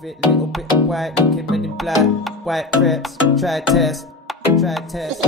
White looking in black, white crepes, try test, try test.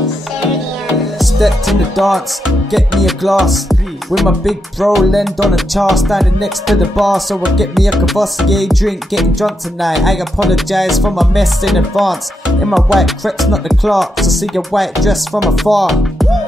Stepped in the dance, get me a glass. With my big bro Lend on a char standing next to the bar, so I get me a Courvoisier drink, getting drunk tonight. I apologize for my mess in advance. In my white crepes, not the Clarks, so see your white dress from afar.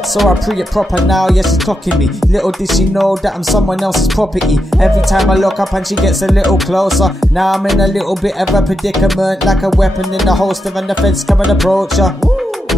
So I pre it proper now, yeah, she's clocking me. Little did she know that I'm someone else's property. Every time I look up and she gets a little closer. Now I'm in a little bit of a predicament, like a weapon in the holster, and the fence come and approach her.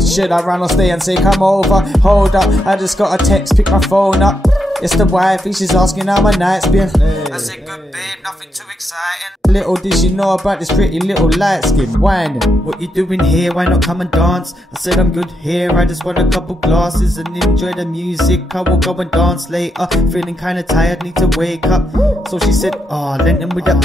Should I run or stay and say come over? Hold up, I just got a text, pick my phone up. It's the wifey, she's asking how my night's been. I said good babe, nothing too exciting. Little did she know about this pretty little light skin whining. What you doing here? Why not come and dance? I said I'm good here, I just want a couple glasses and enjoy the music. I will go and dance later. Feeling kinda tired, need to wake up. So she said, oh, lent him with that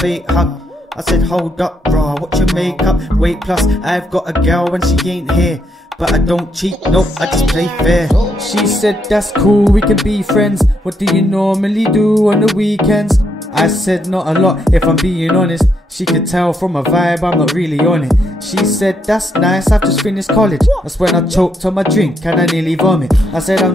bait hug. I said, hold up, bro, what's your makeup? Wait, plus, I've got a girl and she ain't here. But I don't cheat, nope, I just play fair. She said, that's cool, we can be friends. What do you normally do on the weekends? I said, not a lot, if I'm being honest. She could tell from my vibe, I'm not really on it. She said, that's nice, I've just finished college. That's when I choked on my drink and I nearly vomit. I said, I'm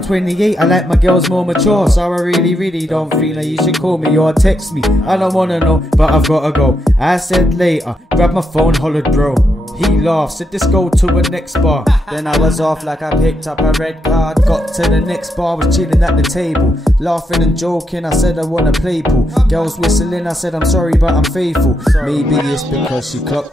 28, I like my girls more mature. So I really, really don't feel like you should call me or text me. I don't wanna know, but I've gotta go. I said later, grab my phone, hollered bro. He laughed, said let's go to a next bar. Then I was off like I picked up a red card. Got to the next bar, was chilling at the table. Laughing and joking, I said I wanna play pool. Girls whistling, I said I'm sorry but I'm faithful. Maybe it's because she clocked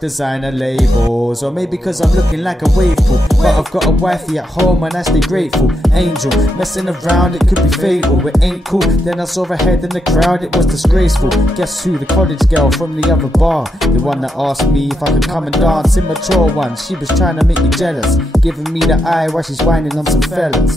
designer labels. Or maybe because I'm looking like a wave pool. But I've got a wifey at home and I stay grateful. Angel, messing around, it could be fatal. It ain't cool. Then I saw her head in the crowd, it was disgraceful. Guess who? The college girl from the other bar. The one that asked me if I could come and dance. Immature one, she was trying to make me jealous. Giving me the eye while she's whining on some fellas.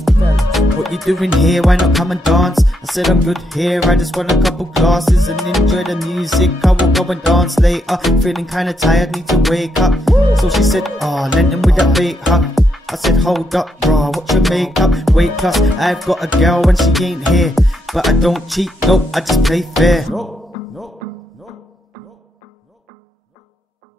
What you doing here? Why not come and dance? I said I'm good here, I just want a couple glasses and enjoy the music. I will go and dance later. Feeling kinda tired, need to wake up. So she said, ah, oh, lent him with that bait hug. I said, hold up, bro, what's your makeup? Wait, plus, I've got a girl and she ain't here. But I don't cheat, nope, I just play fair.